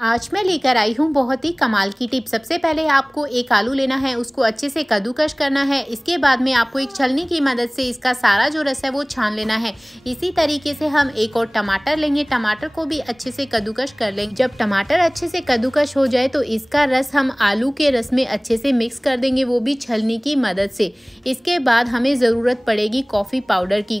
आज मैं लेकर आई हूँ बहुत ही कमाल की टिप। सबसे पहले आपको एक आलू लेना है, उसको अच्छे से कद्दूकश करना है। इसके बाद में आपको एक छलनी की मदद से इसका सारा जो रस है वो छान लेना है। इसी तरीके से हम एक और टमाटर लेंगे। टमाटर को भी अच्छे से कद्दूकश कर लेंगे जब टमाटर अच्छे से कद्दूकश हो जाए तो इसका रस हम आलू के रस में अच्छे से मिक्स कर देंगे वो भी छलनी की मदद से। इसके बाद हमें ज़रूरत पड़ेगी कॉफ़ी पाउडर की।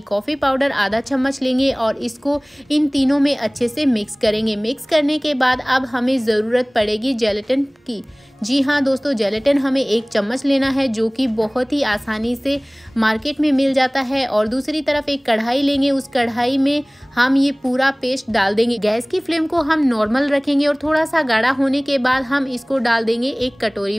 कॉफ़ी पाउडर आधा चम्मच लेंगे और इसको इन तीनों में अच्छे से मिक्स करेंगे। मिक्स करने के बाद अब हमें ज़रूरत पड़ेगी जेलेटिन की। जी हाँ दोस्तों जेलेटिन हमें एक चम्मच लेना है, जो कि बहुत ही आसानी से मार्केट में मिल जाता है। और दूसरी तरफ़ एक कढ़ाई लेंगे, उस कढ़ाई में हम ये पूरा पेस्ट डाल देंगे। गैस की फ्लेम को हम नॉर्मल रखेंगे और थोड़ा सा गाढ़ा होने के बाद हम इसको डाल देंगे एक कटोरी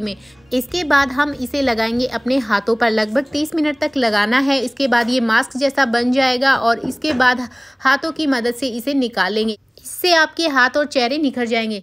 में। इसके बाद हम इसे लगाएँगे अपने हाथों पर, लगभग 30 मिनट तक लगाना है। इसके बाद ये मास्क जैसा बन जाएगा और इसके बाद हाथों की मदद से इसे निकालेंगे इससे आपके हाथ और चेहरे निखर जाएँगे।